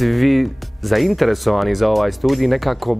svi zainteresovani za ovaj studij nekako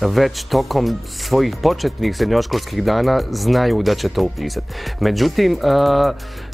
već tokom svojih početnih srednjoškolskih dana znaju da će to upisati. Međutim, e,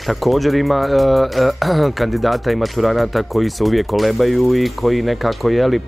također ima e, e, kandidata i maturanata koji se uvijek kolebaju i koji nekako, jeli,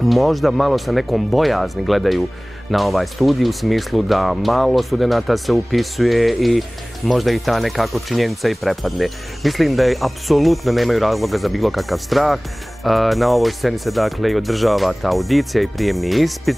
možda malo sa nekom bojazni gledaju na ovaj studij u smislu da malo studenta se upisuje i možda i ta nekako činjenica i prepadne. Mislim da je apsolutno nemaju razloga za bilo kakav strah. E, na ovoj sceni se dakle i održava ta audicija i prijemni ispit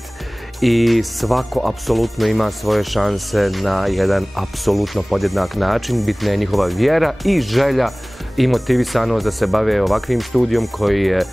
i svako apsolutno ima svoje šanse na jedan apsolutno podjednak način. Bitna je njihova vjera i želja i motivisanost da se bave ovakvim studijom koji je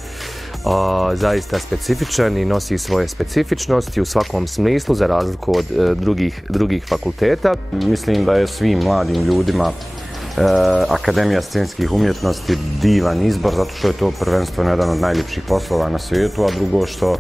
zaista specifičan i nosi svoje specifičnosti u svakom smislu za razliku od e, drugih, drugih fakulteta. Mislim da je svim mladim ljudima e, Akademija scenskih umjetnosti divan izbor zato što je to prvenstveno jedan od najljepših poslova na svijetu, a drugo što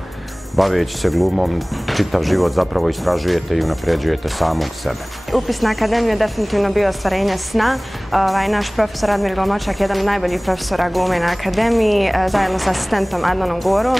baveći se glumom, čitav život zapravo istražujete i unapređujete samog sebe. Upis na akademiju je definitivno bio ostvarenje sna. Ovaj, naš profesor Admir Glomočak je jedan od najboljih profesora glume na akademiji, e, zajedno sa asistentom Adnanom Gorom.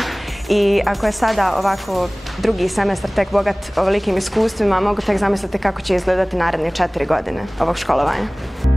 I ako je sada ovako drugi semestar tek bogat ovolikim iskustvima, mogu tek zamisliti kako će izgledati naredne četiri godine ovog školovanja.